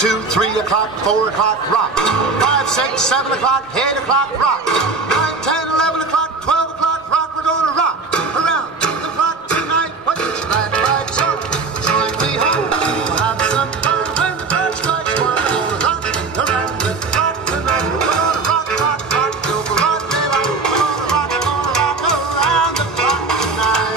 two, three o'clock, four o'clock, rock. Five, six, seven o'clock, eight o'clock, rock.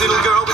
little girl.